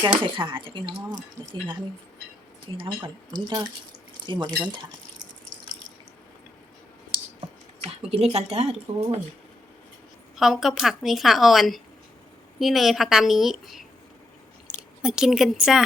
แกงใส่ขาจ้ะพี่น้องเดี๋ยวเทน้ำนี่เทน้ำก่อนนี่ก็เทหมดในต้นถาดจ้ะมากินด้วยกันจ้าทุกคนพร้อมกับผักนี่ค่ะอ่อน นี่เลยผักตามนี้ มากินกันจ้า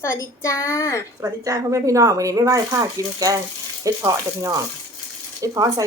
สวัสดีจ้า สวัสดีจ้าพ่อแม่พี่น้องวันนี้ไม่ไหวค่ะกินแกงเห็ดเพาะจ้ะพี่น้องเห็ดเพาะใส่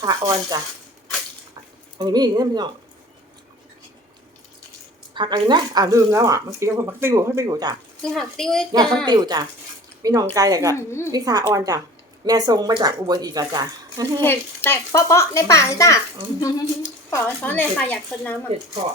ขาอ่อนจ้ะอันนี้ไม่ดีนะพี่น้อง ผักอะไรนะ อ่าลืมแล้วอะเมื่อกี้เราผักติวให้ไปอยู่จ้ะคือผักติ้วด้วยเนี่ยจ้าผักติวจ้ะพี่น้องไกลแต่ก็อืมพี่ขาอ่อนจ้ะแม่ทรงมาจากอุบลอีกแล้วจ้ะเห็ดแตกเปาะๆในปากเลยจ้าขอช้อนเลยค่ะอยากทดน้ำอะเห็ดเพาะ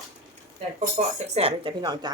แต่เปาะๆแสบๆเลยจ้ะพี่น้องจ้ะ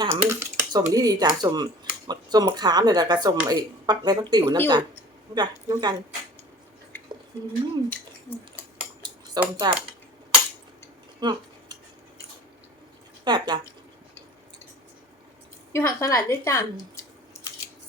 น้ำมันสมดีดีๆจ้ะสมสมมะขามเลยแล้วก็สมไอ้ปักในปักติ๋วน้ำจ้ะน้ำจ้ะน้ำกันอืมสมจับอืม แซ่บจ้ะมีผักสลัดด้วยจ้า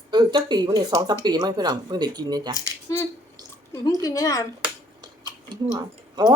เออจักปีมันเนี่ยสองสามปีมันพี่น้องเพิ่งได้กินเนี่ยจ้ะอืมเพิ่งกินไม่นานอืมอ๋อ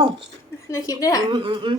ในคลิปด้วยอืมอืมอืม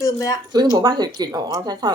ลืมไปแล้วซื้อหมู่บ้านเศรษฐกิจอ๋อใช่ใช่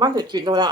บ้านเศรษฐกิจโลละ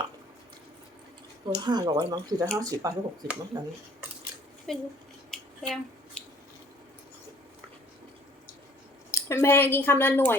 โลละห้าร้อยมั้งคือละห้าสิบบาทหรือหกสิบมั้งตอนนี้เป็นแพง มันแพงกินคำละหน่วย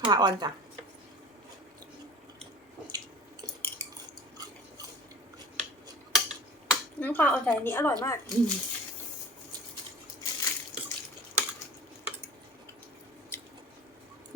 ค่าออนจ้ะน้ำปลาเอาใจนี้อร่อยมากอืม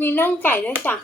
มีน่องไก่ด้วยจ้ะ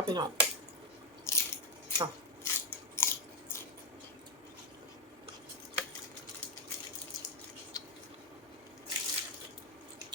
ครับพี่น้องค่ะ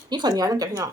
นี่ข้าวเหนียวนั่นจ้ะพี่น้อง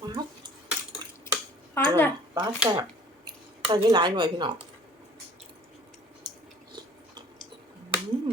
ว้าวฟาสเลยปลาแซ่บใส่นี่หลายหน่วยพี่น้องอืม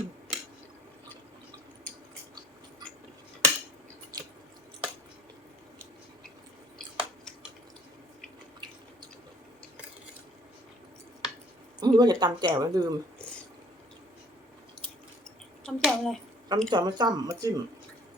อืมว่าจะตำแจ่วแล้วลืมทำแจ่วเลยตำแจ่วมาจ้ำมาจิ้ม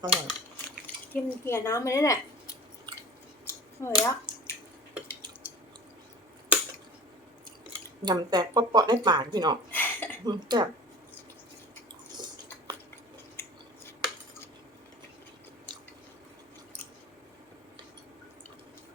อร่อยกินเกลี่ยน้ำมาได้แหละอร่อยอะยำแตกเปาะๆในปากพี่น้องอืมแซ่บ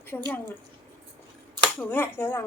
เคี้ยวยังอะหนูเนี่ยเคี้ยวยัง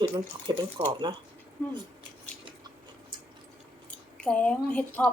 ผ็ดมันเผ็ดมันกรอบนะอืมแกงเห็ดท็อป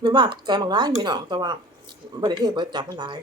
ไม่ว่าแกงบางร้ายพี่น้องแต่ว่าบริเทศบริจับมันหลาย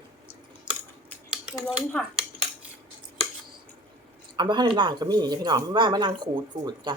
เป็นล้นค่ะเอาไปให้ในร้านก็มีอย่าพี่น้องไม่ว่ามานั่งขูดขูดจ้ะ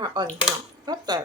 ค่ะอ่อนพี่น้องก็แต่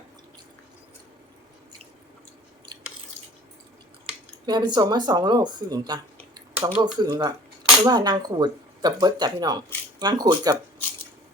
แม่เป็นส่งมาสองโลครึ่งจ้ะสองโลครึ่งก็ไม่ว่านางขูดกับเบิร์ดจ้ะพี่น้องนางขูดกับ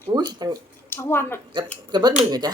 อุ้ยตั้งทั้งวันอะกับกับเบิดมือจ้ะ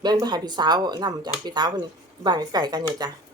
แบ่งไปหาพี่สาวนำจ้ะพี่สาวเป็นบ้านไก่กันเนี่ยจ้ะพี่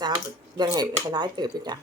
สาวแบ่งให้ให้ร้ายเติบไปจ้ะ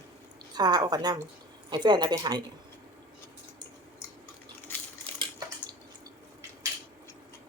ค่าเอากันนำให้แฟนเอาไปใหาย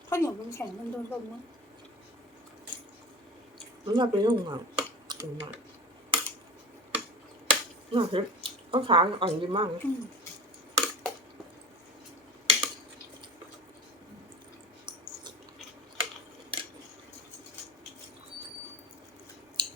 ข้าวเหนียวมันแข็งมันโดนลมมั้งมันมาเป็นยุ่งอะอืมอะน่าเห็นก็ขาอ่อนดีมากนะ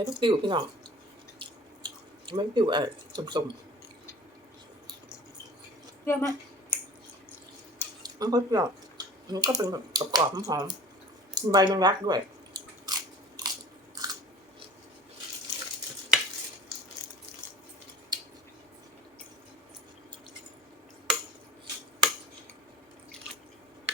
อืมใบพักติวพี่น้องใบพักติวเออสมเปรี้ยวไหมๆมันก็เปรี้ยวมันก็เป็นแบบกรอบๆหอมๆมีใบแมงลักด้วย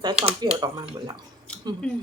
ใช้ความเปรี้ยวออกมาหมดแล้วอืม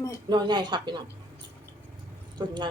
ไม่น้อยใหญ่ครับพี่น้องต้นใหญ่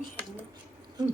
ต้องแข็งนะอืม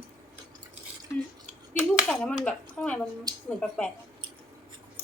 กินลูกไก่แล้วมันแบบข้างในมันเหมือนแปลกๆอะ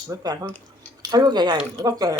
ไม่แปลกเพราะถ้าลูกใหญ่ๆมันก็แก่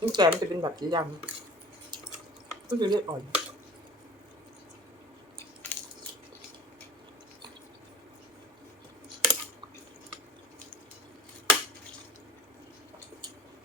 ลูกแก่มันจะเป็นแบบสีดำก็คือเลือดอ่อน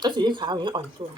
ก็สีขาวอย่างนี้อ่อนตัว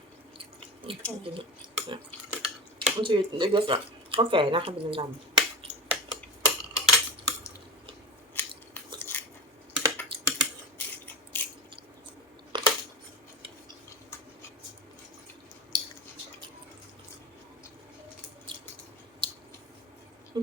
มันชีวิตเล็กๆอะก็แก่นะทำเป็นดำมั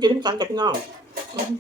กินน้ำตาลกับพี่น้องอืม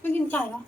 ไม่กินไก่แล้ว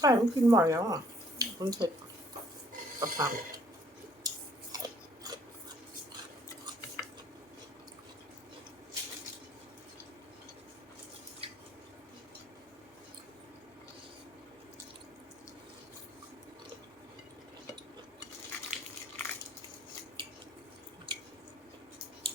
ไก่มันกินบ่อยแล้วอะมันเผ็ดกระเพรา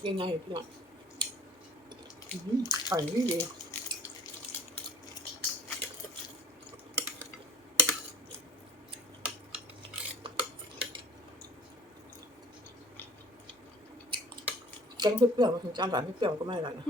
ยังไงพี่น้องอืมอร่อยดีแกงเปรี้ยวๆมาถึงจานหวานไม่เปรี้ยวก็ไม่อร่อยนะ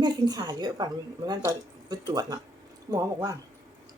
แม่กินขาเยอะป่ะเมื่อนั้นตอนไปตรวจน่ะ หมอบอกว่า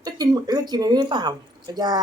จะกินหมดจะกินอะไรหรือเปล่ายา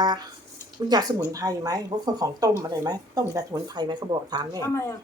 มันยาสมุนไพรไหมพวกของต้มอะไรไหมต้มยาสมุนไพรไหมเขาบอกถามแม่ทำไมอะ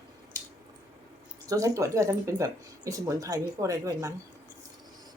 จนใช้ตรวจด้วยจะมันเป็นแบบมีสมุนไพรมีพวกอะไรด้วยมั้ง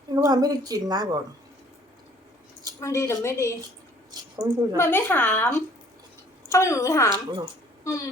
ไม่รู้ว่าไม่ได้กินนะบอกมันดีหรือไม่ดีเขาไม่พูดมันะนไม่ถาม ถ้าเป็นหนูถามอ๋ออืม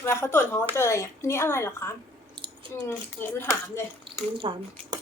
เวลาเขาตรวจเขาก็เจออะไรอย่างเงี้ยอันนี่อะไรเหรอคะ อืมเนี่ยมันถามเลยไม่ถาม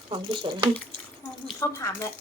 ฟังเฉยอืมชอบถามเลย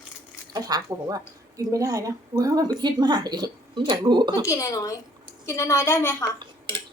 ๆไอ้ถามกูบอกว่า กินไม่ได้นะว่ามันไปคิดมากอีกมันอยากรู้ไม่กินน้อยๆกินน้อยๆได้ไหมคะ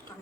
ถาม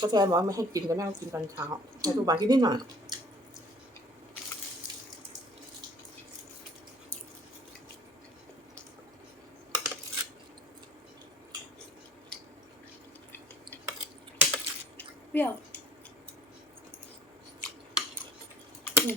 กาแฟหมอไม่ให้กินก็แม่ก็กินตอนเช้าแต่ทุกวันกินนิดหน่อย เปรี้ยว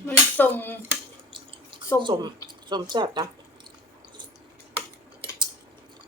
มันส้มส้มสมสมแซ่บนะ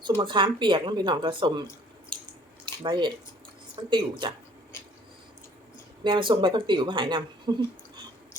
สมมะขามเปียกนั่นเป็นหนองกระสมใบพักติ๋วจ้ะแม่มันส่งใบพักติ๋วมาใหายน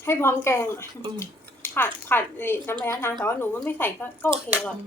ให้พร้อมแกงอะำอืมผัดผัดไอ้น้ำมันนางแต่ว่าหนูว่าไม่ใส่ก็ก็โอเคอร่อย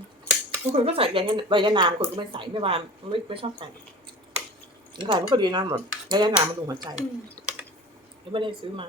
บางคนก็ใส่ใบยะใบยะนามคนก็ไม่ใส่ไม่ว่าไม่ไม่ชอบใส่ ใส่มันก็ดีนะหมดใบยะนามมันดูหัวใจอืมไม่ได้ซื้อมา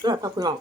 ก็แบบคุณลอง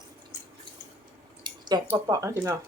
แจกเปาะๆนะทีเนาะ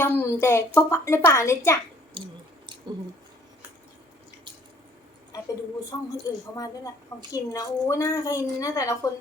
ยำแดกปะปะเลยป่าเลยจ้ะอืมอืมแอบไปดูช่องคนอื่นเขามาด้วยแหละเขากินนะโอ้ยน่ากินนะแต่ละคน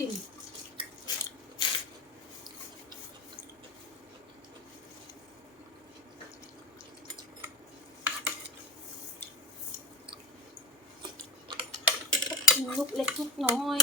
กิน ลูกเล็กลูกน้อย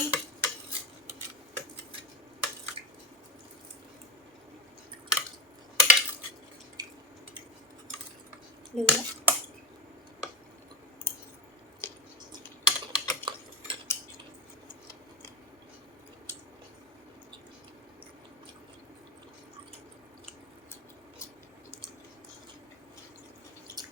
เหลือ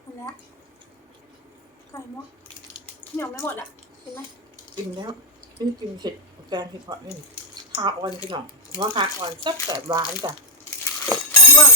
หมดแล้วไก่หมดเหนี ยวไม่หมดอะเห็นไหมกินแล้วนี่กินเห็ดแกงเห็ดเพาะนี่คาออนพี่น้องผมว่าคาออนแซ่บแต่หวานจ้ะมาก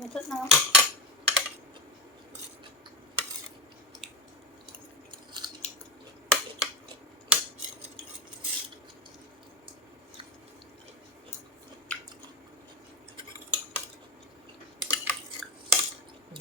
มาทดน้ำ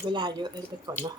เวลาเยอะเลยไปก่อนเนาะ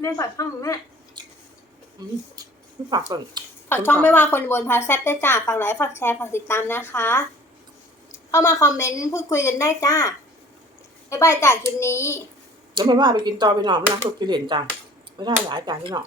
แม่ฝากช่องหนูแม่อืมพี่ฝากก่อน ฝากช่องไม่ว่าคนบนพาแซดได้จ้าฝากไลค์ฝากแชร์ฝากติดตามนะคะ เข้ามาคอมเมนต์พูดคุยกันได้จ้าบ๊ายบายจากคลิปนี้ แล้วไม่ว่าไปกินต่อพี่น้องไม่รักทุกกิเลนจ้ะไม่ได้หลายจ้าพี่น้อง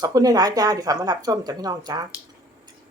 ขอบคุณในหลายจ้าที่เขามารับชมจ้ะพี่น้องจ้า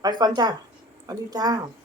ไปก่อนจ้าสวัสดีจ้าส